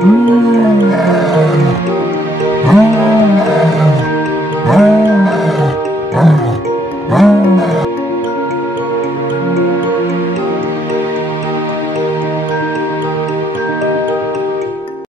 Mm.